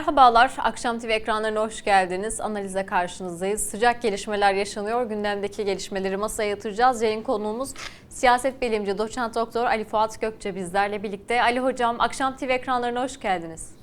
Merhabalar, Akşam TV ekranlarına hoş geldiniz. Analize karşınızdayız. Sıcak gelişmeler yaşanıyor. Gündemdeki gelişmeleri masaya yatıracağız. Yayın konuğumuz siyaset bilimci doçent doktor Ali Fuat Gökçe bizlerle birlikte. Ali Hocam, Akşam TV ekranlarına hoş geldiniz.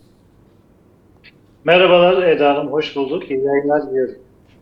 Merhabalar Eda Hanım, hoş bulduk. İyi yayınlar diliyorum.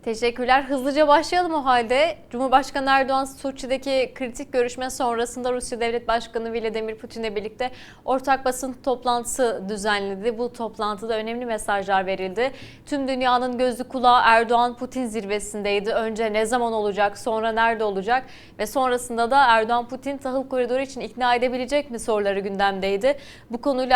Teşekkürler. Hızlıca başlayalım o halde. Cumhurbaşkanı Erdoğan Soçi'deki kritik görüşme sonrasında Rusya Devlet Başkanı Vladimir Putin'le birlikte ortak basın toplantısı düzenledi. Bu toplantıda önemli mesajlar verildi. Tüm dünyanın gözü kulağı Erdoğan-Putin zirvesindeydi. Önce ne zaman olacak, sonra nerede olacak ve sonrasında da Erdoğan-Putin tahıl koridoru için ikna edebilecek mi soruları gündemdeydi. Bu konuyla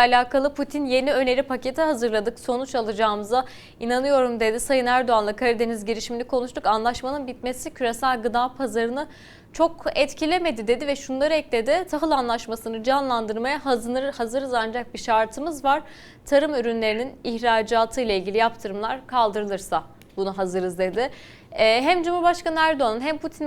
alakalı Putin yeni öneri paketi hazırladık. Sonuç alacağımıza inanıyorum dedi. Sayın Erdoğan'la Karadeniz girişimini konuştuk. Anlaşmanın bitmesi küresel gıda pazarını çok etkilemedi dedi ve şunları ekledi. Tahıl anlaşmasını canlandırmaya hazır, hazırız ancak bir şartımız var. Tarım ürünlerinin ihracatı ile ilgili yaptırımlar kaldırılırsa buna hazırız dedi. Ee, hem Cumhurbaşkanı Erdoğan'ın hem Putin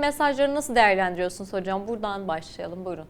mesajlarını nasıl değerlendiriyorsunuz hocam? Buradan başlayalım. Buyurun.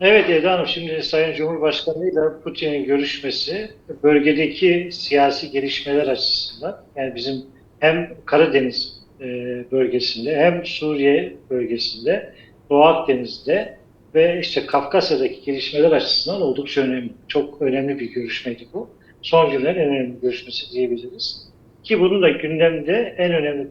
Evet Eda Hanım, şimdi Sayın Cumhurbaşkanı ile Putin'in görüşmesi bölgedeki siyasi gelişmeler açısından, yani bizim hem Karadeniz e, bölgesinde hem Suriye bölgesinde, Doğu Akdeniz'de ve işte Kafkasya'daki gelişmeler açısından oldukça önemli. Çok önemli bir görüşmeydi bu. Son günlerin en önemli görüşmesi diyebiliriz. Ki bunun da gündemde en önemli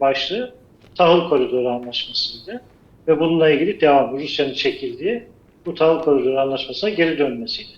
başlığı tahıl koridoru anlaşmasıydı. Ve bununla ilgili devam, Rusya'nın çekildiği bu tahıl koridoru anlaşmasına geri dönmesiydi.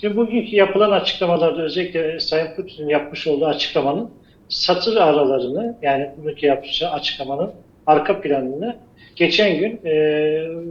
Şimdi bugünkü yapılan açıklamalarda özellikle Sayın Putin'in yapmış olduğu açıklamanın satır aralarını yani bugünkü yapışı açıklamanın arka planını geçen gün e,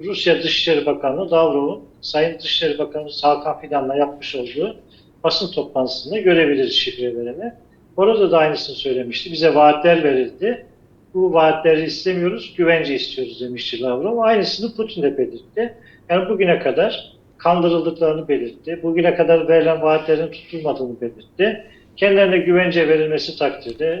Rusya Dışişleri Bakanı Lavrov'un Sayın Dışişleri Bakanı Hakan Fidan'la yapmış olduğu basın toplantısında görebiliriz şifrelerini. Orada da aynısını söylemişti. Bize vaatler verildi. Bu vaatleri istemiyoruz, güvence istiyoruz demişti Lavrov. Aynısını Putin de belirtti. Yani bugüne kadar kandırıldıklarını belirtti. Bugüne kadar verilen vaatlerin tutulmadığını belirtti. Kendilerine güvence verilmesi takdirde,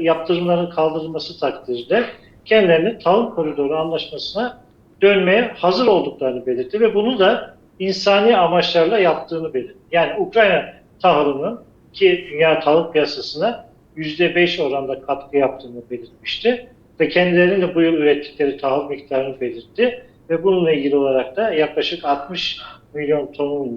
yaptırımların kaldırılması takdirde kendilerini tahıl koridoru anlaşmasına dönmeye hazır olduklarını belirtti ve bunu da insani amaçlarla yaptığını belirtti. Yani Ukrayna tahılının ki dünya tahıl piyasasına %5 oranda katkı yaptığını belirtmişti ve kendilerinin de bu yıl ürettikleri tahıl miktarını belirtti ve bununla ilgili olarak da yaklaşık 60 milyon tonunu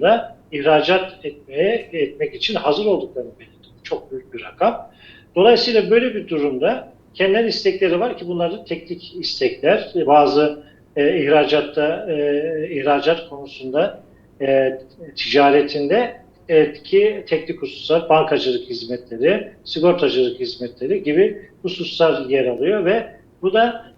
da ihracat etmeye etmek için hazır olduklarını belirtti. Çok büyük bir rakam. Dolayısıyla böyle bir durumda kendilerinin istekleri var ki bunlar da teknik istekler. Bazı e, ihracatta e, ihracat konusunda e, ticaretinde etki teknik hususlar, bankacılık hizmetleri, sigortacılık hizmetleri gibi hususlar yer alıyor ve bu da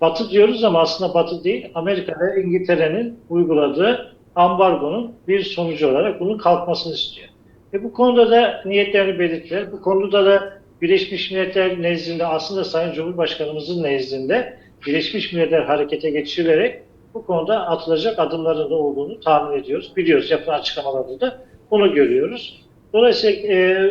Batı diyoruz ama aslında Batı değil, Amerika ve İngiltere'nin uyguladığı ambargonun bir sonucu olarak bunun kalkmasını istiyor. Ve bu konuda da niyetlerini belirttiler. Bu konuda da Birleşmiş Milletler nezdinde aslında Sayın Cumhurbaşkanımızın nezdinde Birleşmiş Milletler harekete geçirilerek bu konuda atılacak adımların da olduğunu tahmin ediyoruz. Biliyoruz yapılan açıklamalarda da bunu görüyoruz. Dolayısıyla e,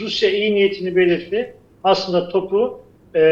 Rusya iyi niyetini belirtti. Aslında topu e,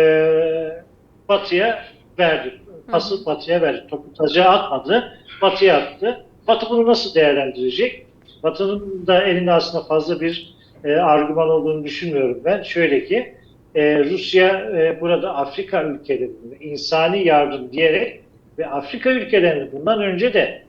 Batı'ya verdi. Pası Batı'ya verdi. Topu tacağa atmadı. Batı'ya attı. Batı bunu nasıl değerlendirecek? Batı'nın da elinde aslında fazla bir e, argüman olduğunu düşünmüyorum ben. Şöyle ki e, Rusya e, burada Afrika ülkelerinde insani yardım diyerek ve Afrika ülkelerinde bundan önce de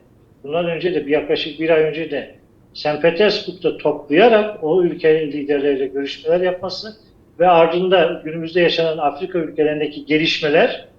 bundan önce de bir yaklaşık bir ay önce de St. Petersburg'da toplayarak o ülke liderleriyle görüşmeler yapması ve ardında günümüzde yaşanan Afrika ülkelerindeki gelişmeler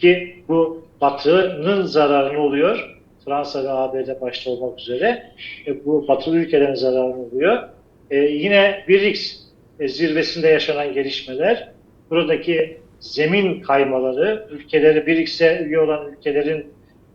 ki bu Batı'nın zararını oluyor. Fransa ve ABD başta olmak üzere e, bu batılı ülkelerin zararını oluyor. E, yine BRICS e, zirvesinde yaşanan gelişmeler, buradaki zemin kaymaları, ülkeleri BRICS'e üye olan ülkelerin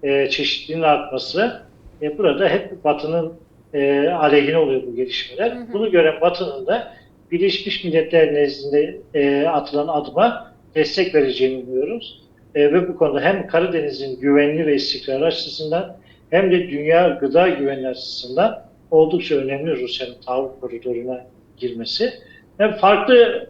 e, çeşitliliğinin artması, e, burada hep Batı'nın e, aleyhine oluyor bu gelişmeler. Hı hı. Bunu gören Batı'nın da Birleşmiş Milletler nezdinde e, atılan adıma destek vereceğini umuyoruz. E, ve bu konuda hem Karadeniz'in güvenli ve istikrar açısından hem de dünya gıda güvenliği açısından oldukça önemli Rusya'nın tahıl koridoruna girmesi. Hem farklı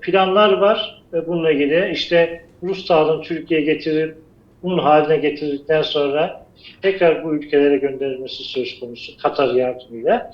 planlar var ve bununla ilgili işte Rus tahılını Türkiye'ye getirip bunun haline getirdikten sonra tekrar bu ülkelere gönderilmesi söz konusu Katar yardımıyla.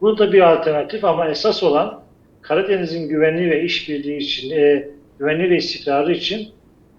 Bu da bir alternatif ama esas olan Karadeniz'in güvenliği ve işbirliği için, e, güvenliği ve istikrarı için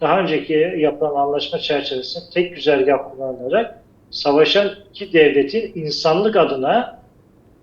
daha önceki yapılan anlaşma çerçevesinde tek güzergah kullanılarak savaşan iki devletin insanlık adına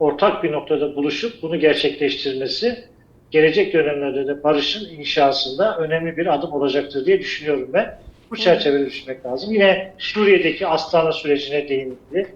ortak bir noktada buluşup bunu gerçekleştirmesi gelecek dönemlerde de barışın inşasında önemli bir adım olacaktır diye düşünüyorum ben. Bu çerçevede düşünmek lazım. Yine Suriye'deki Astana sürecine değinildi.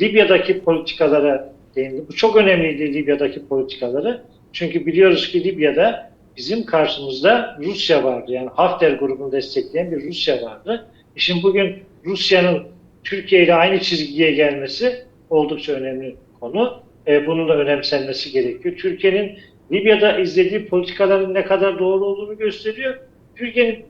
Libya'daki politikalara değinildi. Bu çok önemliydi Libya'daki politikaları. Çünkü biliyoruz ki Libya'da bizim karşımızda Rusya vardı. Yani Hafter grubunu destekleyen bir Rusya vardı. E şimdi bugün Rusya'nın Türkiye ile aynı çizgiye gelmesi oldukça önemli konu. E, bunun da önemsenmesi gerekiyor. Türkiye'nin Libya'da izlediği politikaların ne kadar doğru olduğunu gösteriyor. Türkiye'nin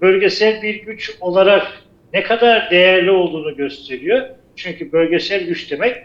bölgesel bir güç olarak ne kadar değerli olduğunu gösteriyor. Çünkü bölgesel güç demek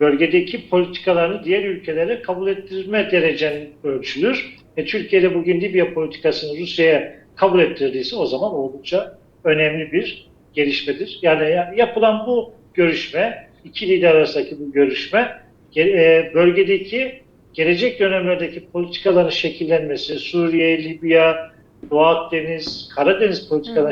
bölgedeki politikalarını diğer ülkelere kabul ettirme derecen ölçülür. E, Türkiye'de bugün Libya politikasını Rusya'ya kabul ettirdiyse o zaman oldukça önemli bir gelişmedir. Yani ya- yapılan bu görüşme, iki lider arasındaki bu görüşme e, bölgedeki gelecek dönemlerdeki politikaların şekillenmesi, Suriye, Libya, Doğu Akdeniz, Karadeniz politikalarının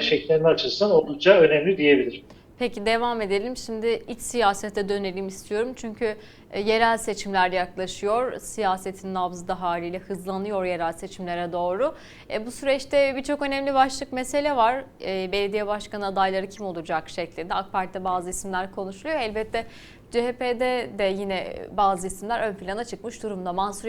şekillenme açısından oldukça önemli diyebilirim. Peki devam edelim. Şimdi iç siyasete dönelim istiyorum. Çünkü e, yerel seçimler yaklaşıyor. Siyasetin nabzı da haliyle hızlanıyor yerel seçimlere doğru. E, bu süreçte birçok önemli başlık mesele var. E, belediye başkanı adayları kim olacak şeklinde. AK Parti'de bazı isimler konuşuluyor. Elbette CHP'de de yine bazı isimler ön plana çıkmış durumda. Mansur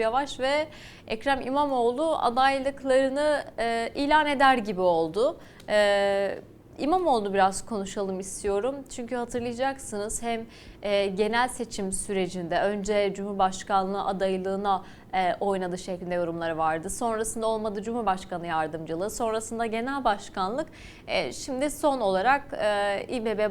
Yavaş ve Ekrem İmamoğlu adaylıklarını e, ilan eder gibi oldu. E, İmamoğlu biraz konuşalım istiyorum. Çünkü hatırlayacaksınız hem e, genel seçim sürecinde önce Cumhurbaşkanlığı adaylığına e, oynadı şeklinde yorumları vardı. Sonrasında olmadı Cumhurbaşkanı yardımcılığı, sonrasında genel başkanlık. E, şimdi son olarak e, İBB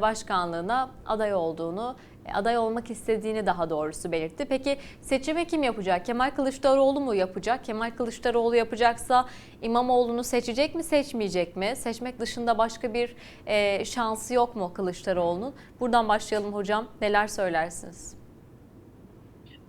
başkanlığına aday olduğunu e, aday olmak istediğini daha doğrusu belirtti. Peki seçimi kim yapacak? Kemal Kılıçdaroğlu mu yapacak? Kemal Kılıçdaroğlu yapacaksa İmamoğlu'nu seçecek mi, seçmeyecek mi? Seçmek dışında başka bir e, şansı yok mu Kılıçdaroğlu'nun? Buradan başlayalım hocam. Neler söylersiniz?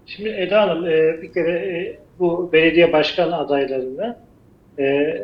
Şimdi Eda Hanım e, bir kere e, bu belediye başkan adaylarını e,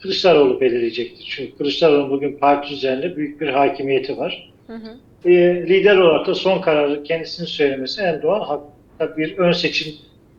Kılıçdaroğlu belirleyecektir. Çünkü Kılıçdaroğlu bugün parti üzerinde büyük bir hakimiyeti var. Hı hı. E, lider olarak da son kararı kendisinin söylemesi en doğal hatta bir ön seçim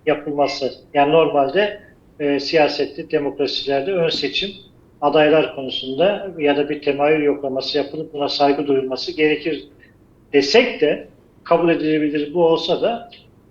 yapılması. Yani normalde e, siyasette, demokrasilerde ön seçim adaylar konusunda ya da bir temayül yoklaması yapılıp buna saygı duyulması gerekir desek de kabul edilebilir bu olsa da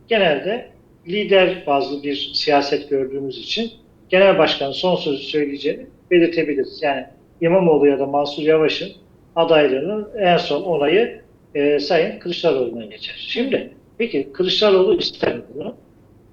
genelde lider bazlı bir siyaset gördüğümüz için genel başkanın son sözü söyleyeceğini belirtebiliriz. Yani İmamoğlu ya da Mansur Yavaş'ın adaylığının en son onayı e, Sayın Kılıçdaroğlu'na geçer. Şimdi peki Kılıçdaroğlu ister mi bunu?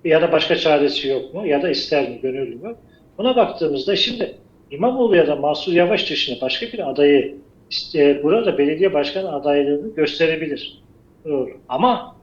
Ya da başka çaresi yok mu? Ya da ister mi? Gönüllü mü? Buna baktığımızda şimdi İmamoğlu ya da Mansur Yavaş dışında başka bir adayı işte, burada belediye başkanı adaylığını gösterebilir. Doğru. Ama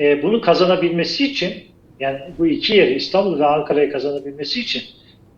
e, bunu kazanabilmesi için yani bu iki yeri İstanbul ve Ankara'yı kazanabilmesi için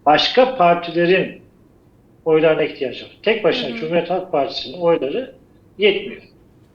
başka partilerin oylarına ihtiyacı var. Tek başına Hı hı. Cumhuriyet Halk Partisi'nin oyları yetmiyor.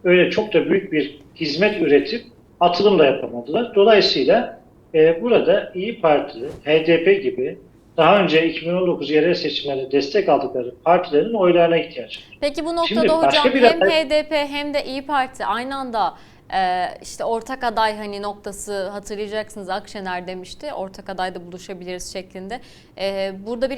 Öyle çok da büyük bir hizmet üretip atılım da yapamadılar. Dolayısıyla e, burada İyi Parti, HDP gibi daha önce 2019 yerel seçimlerinde destek aldıkları partilerin oylarına ihtiyacı var. Peki bu noktada Şimdi hocam hem HDP hem de İyi Parti aynı anda e, işte ortak aday hani noktası hatırlayacaksınız Akşener demişti. Ortak adayda buluşabiliriz şeklinde. E, burada bir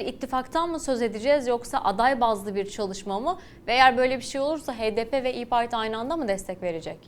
ittifaktan mı söz edeceğiz yoksa aday bazlı bir çalışma mı? Ve eğer böyle bir şey olursa HDP ve İyi Parti aynı anda mı destek verecek?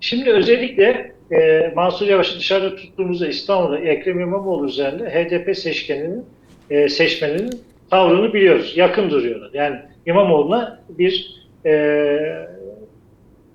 Şimdi özellikle e, Mansur Yavaş'ı dışarıda tuttuğumuzda İstanbul'da Ekrem İmamoğlu üzerinde HDP seçkeninin, e, seçmeninin tavrını biliyoruz. Yakın duruyorlar. Yani İmamoğlu'na bir e,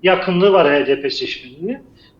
yakınlığı var HDP seçmeninin.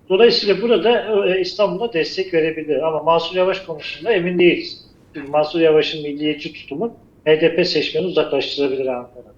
Dolayısıyla burada e, İstanbul'da destek verebilir. Ama Mansur Yavaş konusunda emin değiliz. Çünkü Mansur Yavaş'ın milliyetçi tutumu HDP seçmeni uzaklaştırabilir Ankara'da.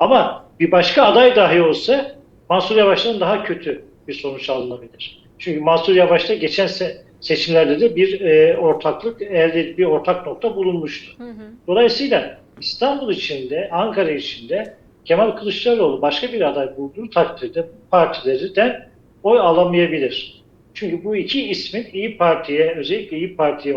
Ama bir başka aday dahi olsa Mansur Yavaş'tan daha kötü bir sonuç alınabilir. Çünkü Mansur Yavaş'ta geçen se- seçimlerde de bir e, ortaklık elde bir ortak nokta bulunmuştu. Hı hı. Dolayısıyla İstanbul içinde, Ankara içinde Kemal Kılıçdaroğlu başka bir aday bulduğu takdirde partilerden oy alamayabilir. Çünkü bu iki ismin İyi Parti'ye, özellikle İyi Parti'ye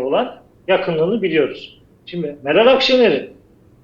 olan yakınlığını biliyoruz. Şimdi Meral Akşener'in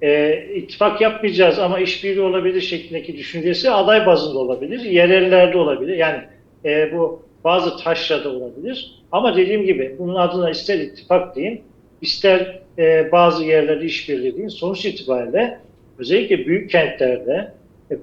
e, ittifak yapmayacağız ama işbirliği olabilir şeklindeki düşüncesi aday bazında olabilir, yerellerde olabilir. Yani e, bu bazı taşrada olabilir. Ama dediğim gibi bunun adına ister ittifak deyin, ister e, bazı yerlerde işbirliği deyin. Sonuç itibariyle özellikle büyük kentlerde,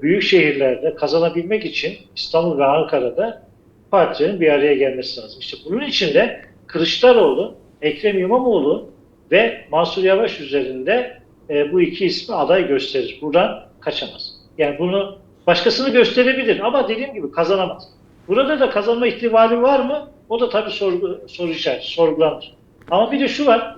büyük şehirlerde kazanabilmek için İstanbul ve Ankara'da partilerin bir araya gelmesi lazım. İşte bunun için de Kılıçdaroğlu, Ekrem İmamoğlu ve Mansur Yavaş üzerinde e, bu iki ismi aday gösterir. Buradan kaçamaz. Yani bunu başkasını gösterebilir ama dediğim gibi kazanamaz. Burada da kazanma ihtimali var mı? O da tabii sorgu, soru işareti, sorgulanır. Ama bir de şu var,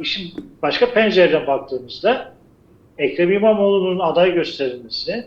işin başka pencereden baktığımızda Ekrem İmamoğlu'nun aday gösterilmesi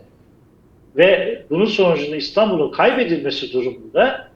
ve bunun sonucunda İstanbul'un kaybedilmesi durumunda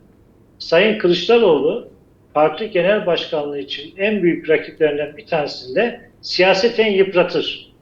Sayın Kılıçdaroğlu parti genel başkanlığı için en büyük rakiplerinden bir tanesinde siyaseten yıpratır.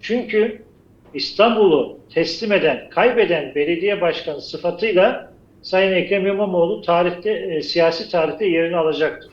Çünkü İstanbul'u teslim eden, kaybeden belediye başkanı sıfatıyla Sayın Ekrem İmamoğlu tarihte, e, siyasi tarihte yerini alacaktır.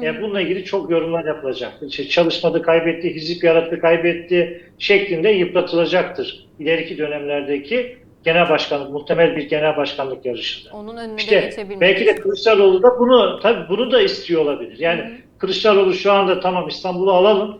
Yani bununla ilgili çok yorumlar yapılacaktır. İşte çalışmadı, kaybetti, hizip yarattı, kaybetti şeklinde yıpratılacaktır. İleriki dönemlerdeki genel başkanlık, muhtemel bir genel başkanlık yarışında. Onun önüne de İşte geçebilmek belki de. Kılıçdaroğlu da bunu tabii bunu da istiyor olabilir. Yani hı. Kılıçdaroğlu şu anda tamam İstanbul'u alalım.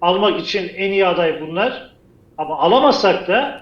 Almak için en iyi aday bunlar. Ama alamazsak da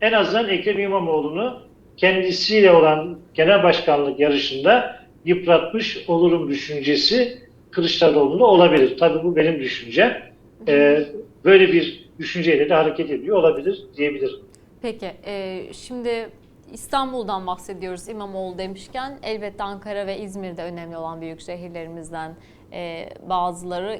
en azından Ekrem İmamoğlu'nu kendisiyle olan genel başkanlık yarışında yıpratmış olurum düşüncesi Kılıçdaroğlu'nda olabilir. Tabii bu benim düşüncem. Ee, böyle bir düşünceyle de hareket ediyor olabilir diyebilirim. Peki, e, şimdi İstanbul'dan bahsediyoruz İmamoğlu demişken elbette Ankara ve İzmir de önemli olan büyük şehirlerimizden e, bazıları.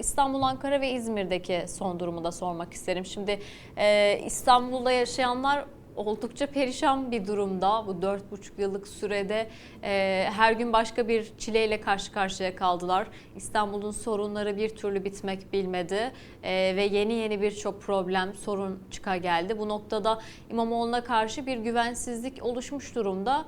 İstanbul, Ankara ve İzmir'deki son durumu da sormak isterim. Şimdi e, İstanbul'da yaşayanlar oldukça perişan bir durumda. Bu dört buçuk yıllık sürede e, her gün başka bir çileyle karşı karşıya kaldılar. İstanbul'un sorunları bir türlü bitmek bilmedi E, ve yeni yeni birçok problem, sorun çıka geldi. Bu noktada İmamoğlu'na karşı bir güvensizlik oluşmuş durumda.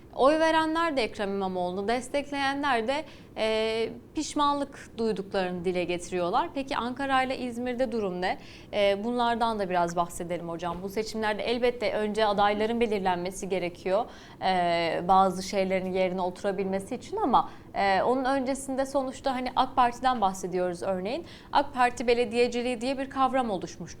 Oy verenler de Ekrem İmamoğlu'nu, destekleyenler de e, pişmanlık duyduklarını dile getiriyorlar. Peki Ankara ile İzmir'de durum ne? E, bunlardan da biraz bahsedelim hocam. Bu seçimlerde elbette önce adayların belirlenmesi gerekiyor. E, bazı şeylerin yerine oturabilmesi için ama e, onun öncesinde sonuçta hani AK Parti'den bahsediyoruz örneğin. AK Parti belediyeciliği diye bir kavram oluşmuş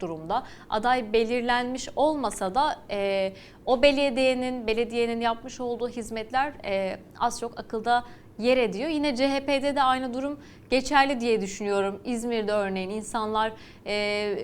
durumda. Aday belirlenmiş olmasa da e, o belediyenin belediyenin yapmış olduğu hizmetler e, az çok akılda yer ediyor. Yine CHP'de de aynı durum geçerli diye düşünüyorum. İzmir'de örneğin insanlar e,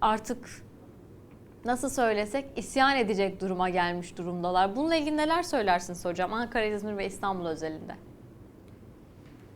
artık nasıl söylesek isyan edecek duruma gelmiş durumdalar. Bununla ilgili neler söylersiniz hocam Ankara, İzmir ve İstanbul özelinde?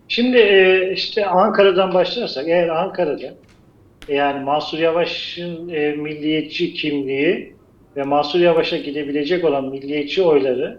Şimdi e, işte Ankara'dan başlarsak eğer Ankara'da yani Mansur Yavaş'ın e, milliyetçi kimliği ve Mansur Yavaş'a gidebilecek olan milliyetçi oyları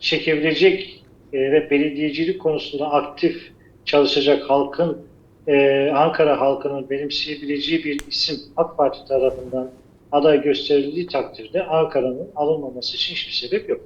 çekebilecek e, ve belediyecilik konusunda aktif çalışacak halkın e, Ankara halkının benimseyebileceği bir isim AK Parti tarafından aday gösterildiği takdirde Ankara'nın alınmaması için hiçbir sebep yok.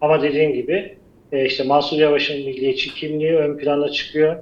Ama dediğim gibi e, işte Mansur Yavaş'ın milliyetçi kimliği ön plana çıkıyor.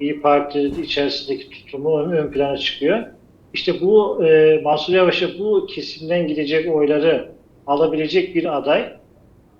İyi Parti içerisindeki tutumu ön, ön plana çıkıyor. İşte bu e, Mansur Yavaş'a bu kesimden gidecek oyları alabilecek bir aday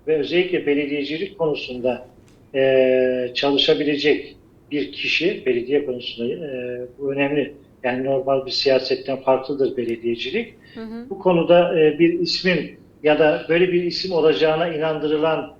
ve özellikle belediyecilik konusunda e, çalışabilecek bir kişi belediye konusunda e, bu önemli. Yani normal bir siyasetten farklıdır belediyecilik. Hı hı. Bu konuda e, bir ismin ya da böyle bir isim olacağına inandırılan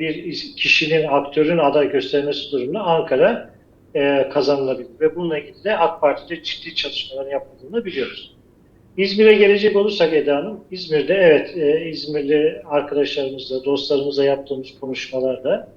bir is- kişinin, aktörün aday göstermesi durumunda Ankara e, kazanılabilir. Ve bununla ilgili de AK Parti'de ciddi çalışmalar yapıldığını biliyoruz. İzmir'e gelecek olursak Eda Hanım, İzmir'de evet e, İzmirli arkadaşlarımızla, dostlarımızla yaptığımız konuşmalarda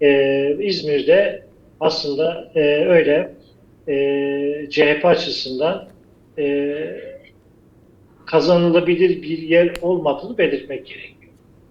e, İzmir'de aslında e, öyle e, CHP açısından e, kazanılabilir bir yer olmadığını belirtmek gerekiyor.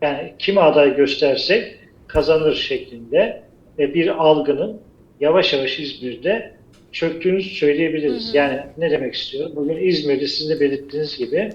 Yani kim aday göstersek kazanır şeklinde e, bir algının yavaş yavaş İzmir'de çöktüğünü söyleyebiliriz. Hı hı. Yani ne demek istiyorum? Bugün İzmir'de sizin de belirttiğiniz gibi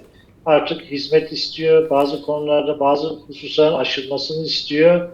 artık hizmet istiyor. Bazı konularda bazı hususların aşılmasını istiyor.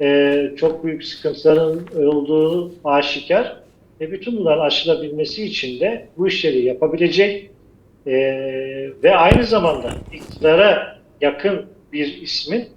e, çok büyük sıkıntıların olduğu aşikar. Ve bütün bunların aşılabilmesi için de bu işleri yapabilecek e, ve aynı zamanda iktidara yakın bir ismin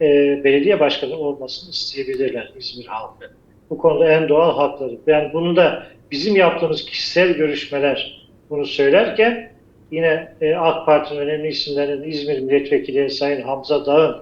e, belediye başkanı olmasını isteyebilirler İzmir halkı. Bu konuda en doğal hakları. Yani bunu da bizim yaptığımız kişisel görüşmeler bunu söylerken yine e, AK Parti'nin önemli isimlerinin İzmir Milletvekili Sayın Hamza Dağ'ın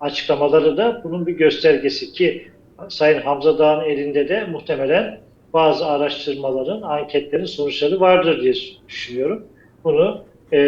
açıklamaları da bunun bir göstergesi ki Sayın Hamza Dağ'ın elinde de muhtemelen bazı araştırmaların, anketlerin sonuçları vardır diye düşünüyorum. Bunu e,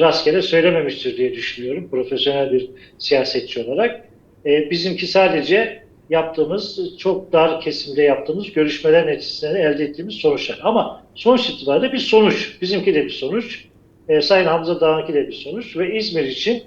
rastgele söylememiştir diye düşünüyorum profesyonel bir siyasetçi olarak. E, bizimki sadece yaptığımız, çok dar kesimde yaptığımız görüşmeler neticesinde elde ettiğimiz sonuçlar. Ama sonuç itibariyle bir sonuç. Bizimki de bir sonuç. E, Sayın Hamza Dağ'ınki de bir sonuç. Ve İzmir için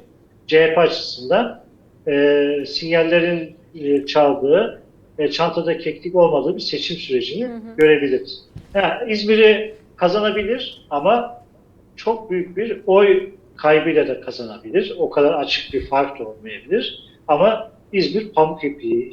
CHP açısından e, sinyallerin e, çaldığı, e, çantada keklik olmadığı bir seçim sürecini Hı hı. görebiliriz. Ha, İzmir'i kazanabilir ama çok büyük bir oy kaybıyla da kazanabilir. O kadar açık bir fark da olmayabilir. Ama İzmir pamuk ipliği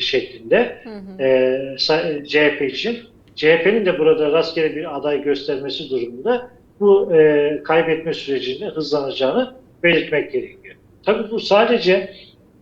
şeklinde Hı hı. e, CHP için. CHP'nin de burada rastgele bir aday göstermesi durumunda bu e, kaybetme sürecinin hızlanacağını belirtmek gerekiyor. Tabii bu sadece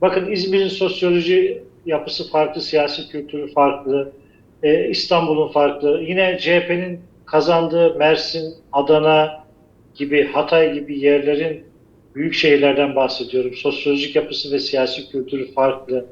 bakın İzmir'in sosyoloji yapısı farklı, siyasi kültürü farklı, e, İstanbul'un farklı. Yine CHP'nin kazandığı Mersin, Adana gibi, Hatay gibi yerlerin büyük şehirlerden bahsediyorum. Sosyolojik yapısı ve siyasi kültürü farklı.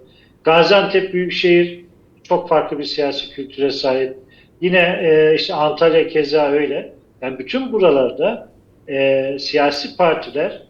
Gaziantep büyükşehir çok farklı bir siyasi kültüre sahip. Yine e, işte Antalya keza öyle. Yani bütün buralarda e, siyasi partiler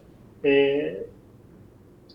e,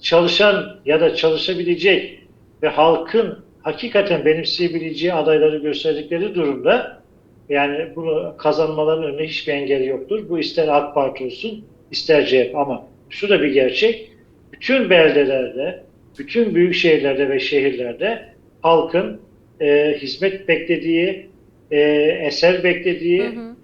çalışan ya da çalışabilecek ve halkın hakikaten benimseyebileceği adayları gösterdikleri durumda yani bunu kazanmaların önüne hiçbir engeli yoktur. Bu ister AK Parti olsun, ister CHP ama şu da bir gerçek. Bütün beldelerde, bütün büyük şehirlerde ve şehirlerde halkın e, hizmet beklediği, e, eser beklediği, Hı hı.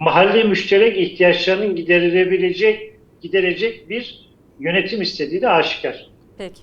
mahalle müşterek ihtiyaçlarının giderilebilecek, giderecek bir yönetim istediği de aşikar. Peki.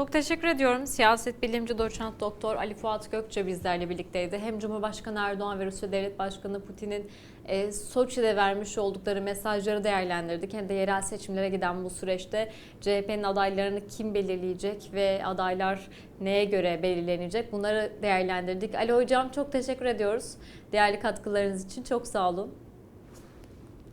Çok teşekkür ediyorum. Siyaset bilimci doçent doktor Ali Fuat Gökçe bizlerle birlikteydi. Hem Cumhurbaşkanı Erdoğan ve Rusya Devlet Başkanı Putin'in e, Soçi'de vermiş oldukları mesajları değerlendirdik. Hem de yerel seçimlere giden bu süreçte CHP'nin adaylarını kim belirleyecek ve adaylar neye göre belirlenecek bunları değerlendirdik. Ali Hocam çok teşekkür ediyoruz. Değerli katkılarınız için çok sağ olun.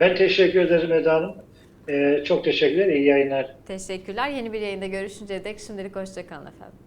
Ben teşekkür ederim Eda Hanım. Ee, çok teşekkürler, iyi yayınlar. Teşekkürler. Yeni bir yayında görüşünceye dek şimdilik hoşçakalın efendim.